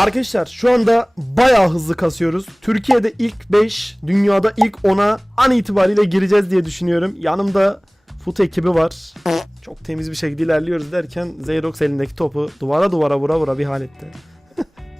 Arkadaşlar şu anda bayağı hızlı kasıyoruz. Türkiye'de ilk 5, dünyada ilk 10'a an itibariyle gireceğiz diye düşünüyorum. Yanımda Foot ekibi var. Çok temiz bir şekilde ilerliyoruz derken Zeyrox elindeki topu duvara duvara vura vura bir hal etti.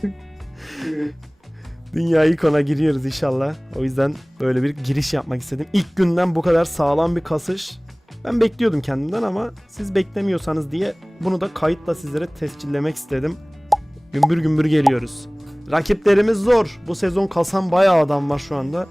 Dünya ilk 10'a giriyoruz inşallah. O yüzden böyle bir giriş yapmak istedim. İlk günden bu kadar sağlam bir kasış. Ben bekliyordum kendimden ama siz beklemiyorsanız diye bunu da kayıtla sizlere tescillemek istedim. Gümbür gümbür geliyoruz. Rakiplerimiz zor. Bu sezon kasan bayağı adam var şu anda.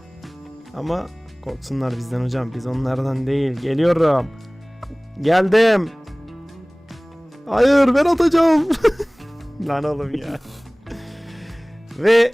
Ama korksunlar bizden hocam. Biz onlardan değil. Geliyorum. Geldim. Hayır ben atacağım. Lan oğlum ya. Ve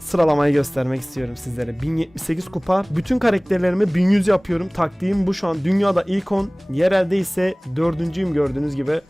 sıralamayı göstermek istiyorum sizlere. 1078 kupa. Bütün karakterlerimi 1100 yapıyorum. Taktiğim bu şu an. Dünyada ilk 10. Yerelde ise dördüncüyüm gördüğünüz gibi.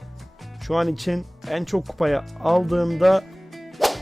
Şu an için en çok kupayı aldığımda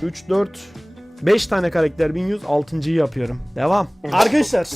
3, 4, 5 tane karakter 1100. 6.yı yapıyorum. Devam. Arkadaşlar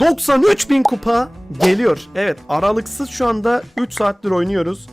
93.000 kupa geliyor. Evet aralıksız şu anda 3 saattir oynuyoruz.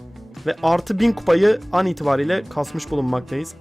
Ve artı 1000 kupayı an itibariyle kasmış bulunmaktayız.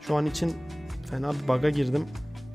Şu an için fena bir bug'a girdim.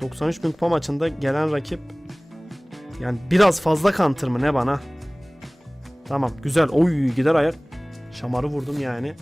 93 bin kupa maçında gelen rakip yani biraz fazla counter mı ne bana? Tamam güzel. Oy gider ayak. Şamarı vurdum yani.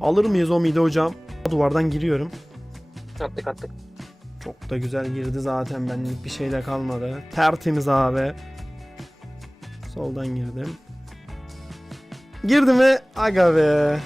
Alır mıyız o mide hocam? Duvardan giriyorum. Attık attık. Çok da güzel girdi zaten benlik bir şey de kalmadı. Tertemiz abi. Soldan girdim. Girdi mi? Aga be.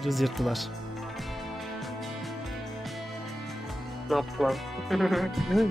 Ucuz yırttılar. Ne yaptık lan?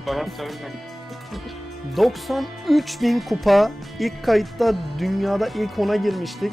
Bana söyleme. 93 bin kupa. İlk kayıtta dünyada ilk 10'a girmiştik.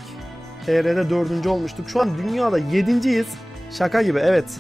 TR'de dördüncü olmuştuk. Şu an dünyada yedinciyiz. Şaka gibi evet.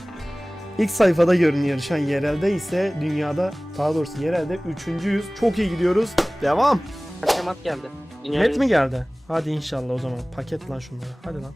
İlk sayfada görünüyor şu an yerelde ise dünyada daha doğrusu yerelde üçüncüyüz. Çok iyi gidiyoruz. Devam. Hakemat geldi. Dünyanın Net mi geldi? Hadi inşallah o zaman. Paket lan şunları. Hadi lan.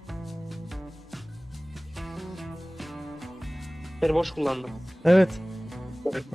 Boş kullandım. Evet.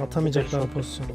Atamayacaklar pozisyonu.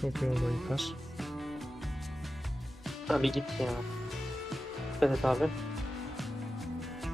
Çok iyi oldu yıkar. Abi git ya. Evet abi.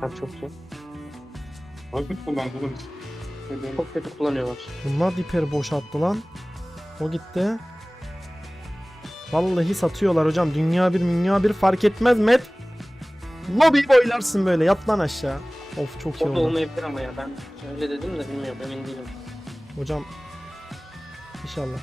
Abi çok iyi. Vakit kullandınız. Neden? Çok kötü kullanıyorlar. Bunlar diperi boşalttı lan. O gitti. Vallahi satıyorlar hocam. Dünya bir dünya bir fark etmez Met. Lobby boylarsın böyle. Yat lan aşağı. Of çok iyi Orada oldu. olmayabilir ama ya ben öyle dedim de bilmiyorum emin değilim. Hocam. İnşallah.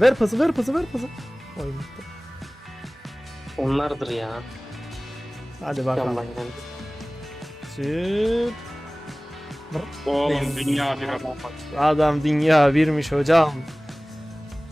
Ver pası ver pası ver pası. Oy bitti. Onlardır ya. Hadi bakalım. Süp. Oğlum dünya bir adam. Adam dünya birmiş hocam.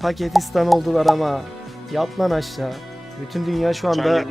Pakistan oldular ama. Yat lan aşağı. Bütün dünya şu anda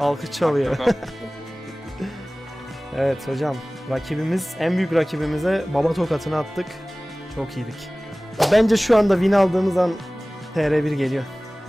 alkış çalıyor. Evet hocam. Rakibimiz en büyük rakibimize baba tokatını attık. Çok iyiydik. Bence şu anda win aldığımız an TR1 geliyor.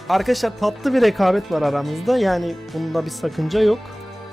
Arkadaşlar tatlı bir rekabet var aramızda. Yani bunda bir sakınca yok.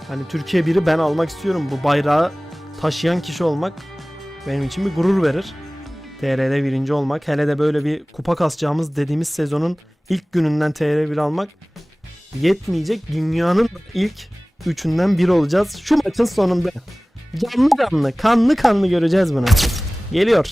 Hani Türkiye biri ben almak istiyorum. Bu bayrağı taşıyan kişi olmak benim için bir gurur verir. TR'de birinci olmak. Hele de böyle bir kupa kasacağımız dediğimiz sezonun ilk gününden TR1 almak yetmeyecek. Dünyanın ilk üçünden biri olacağız. Şu maçın sonunda. Canlı canlı, kanlı kanlı göreceğiz bunu. Geliyor.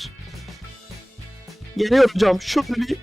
Geliyor hocam. Şöyle bir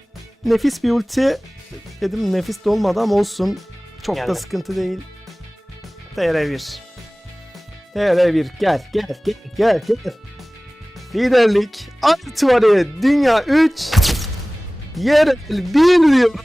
nefis bir ulti. Dedim nefis de olmadı ama olsun. Çok da Geldi. sıkıntı değil. TR1. TR1 gel gel gel gel gel. Liderlik Altvari Dünya 3 Yerel 1 diyoruz.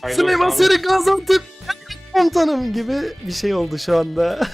Hayırlı Süleyman olsun abi. Seri Gaziantep komutanım gibi bir şey oldu şu anda.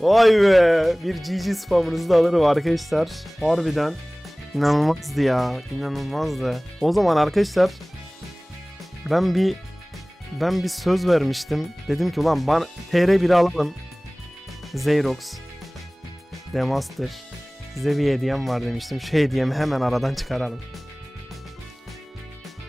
Vay be. Bir GG spamınızı da alırım arkadaşlar. Harbiden. inanılmazdı ya. inanılmazdı. O zaman arkadaşlar ben bir ben bir söz vermiştim. Dedim ki ulan bana TR1'i alalım. Xerox. Demaster. Size bir hediyem var demiştim. Şu hediyemi hemen aradan çıkaralım.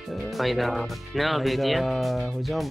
Ee, Hayda. Ne abi Hayda, hediye? Hocam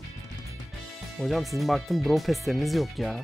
Hocam sizin baktım bro pesleriniz yok ya.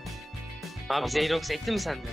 Abi Xerox ekti mi sende?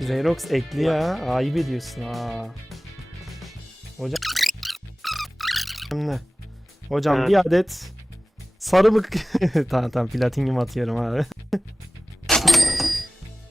Xerox ekli ya. Ayıp ediyorsun ha. Hocam ne? Hocam Evet. bir adet Sarı mı? tamam tamam platinyum atıyorum abi.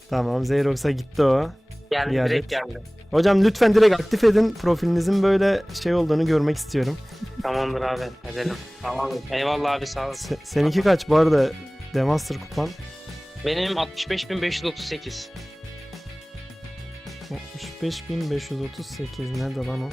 tamam Xerox'a gitti o. Geldi direkt adet. geldi. Hocam lütfen direkt aktif edin. Profilinizin böyle şey olduğunu görmek istiyorum. Tamamdır abi edelim. Tamam. Eyvallah abi sağ olasın. Se- seninki kaç bu arada Demaster kupan? Benim 65.538. 65538 nerede lan o?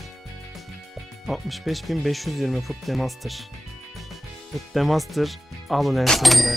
65520 Foot Demaster. Foot Demaster al ulan sen de.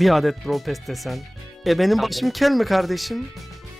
Bir adet Brawl Pass desen. E benim Tamam. başım kel mi kardeşim?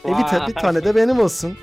E bir, ta- bir tane de benim olsun.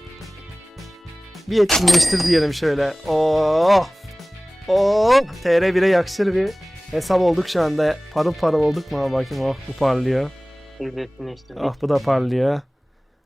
Bir etkinleştir diyelim şöyle. Oh! Oh! TR1'e yakışır bir hesap olduk şu anda. Parıl parıl olduk mu abi bakayım oh bu parlıyor. İzzettinleştirdik. Ah bu da parlıyor.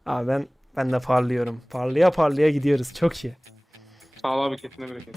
Abi ben ben de parlıyorum. Parlıya parlıya gidiyoruz. Çok iyi. Sağ ol abi ketine bereket.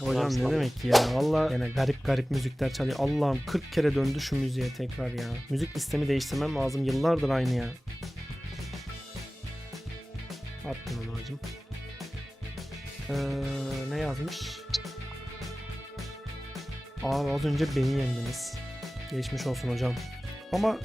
Hocam ne demek ya? Valla yine garip garip müzikler çalıyor. Allah'ım 40 kere döndü şu müziğe tekrar ya. Müzik listemi değiştirmem lazım. Yıllardır aynı ya. Attım onu hacım. Ee, ne yazmış? Abi az önce beni yendiniz. Geçmiş olsun hocam. Ama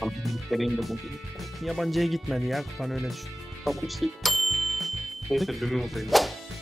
Vereyim de bu. yabancıya gitmedi ya kupan öyle düşün. Neyse dönüm olsaydı.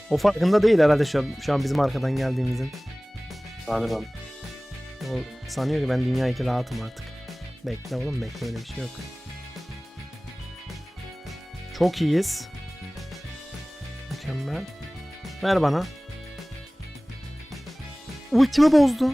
O farkında değil herhalde şu an, şu an bizim arkadan geldiğimizin. Galiba. O sanıyor ki ben dünya iki rahatım artık. Bekle oğlum bekle öyle bir şey yok. Çok iyiyiz. Mükemmel. Ver bana. Ultimi bozdu.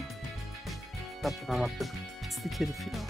Tamam attık. Pislik herif ya.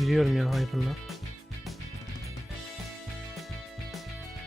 Giriyorum ya Hyper'la.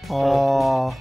Aa.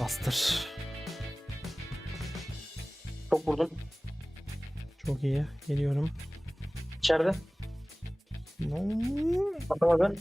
Bastır. Çok vurdum. Çok iyi. Geliyorum. İçeride. No. Atamadı.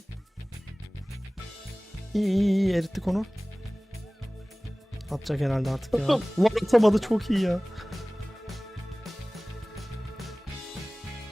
İyi iyi iyi erittik onu. Atacak herhalde artık ya. Ulan atamadı çok iyi ya.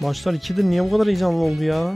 Maçlar 2'dir niye bu kadar heyecanlı oldu ya?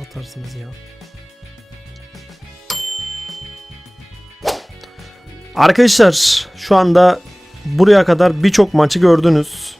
Atarsınız ya. Arkadaşlar şu anda buraya kadar birçok maçı gördünüz.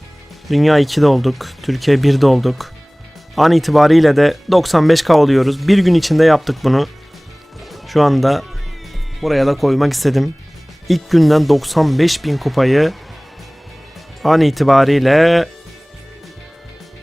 Dünya 2'de olduk. Türkiye 1'de olduk. An itibariyle de 95k oluyoruz. Bir gün içinde yaptık bunu. Şu anda buraya da koymak istedim. İlk günden 95.000 kupayı an itibariyle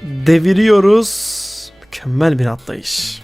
deviriyoruz. Mükemmel bir atlayış.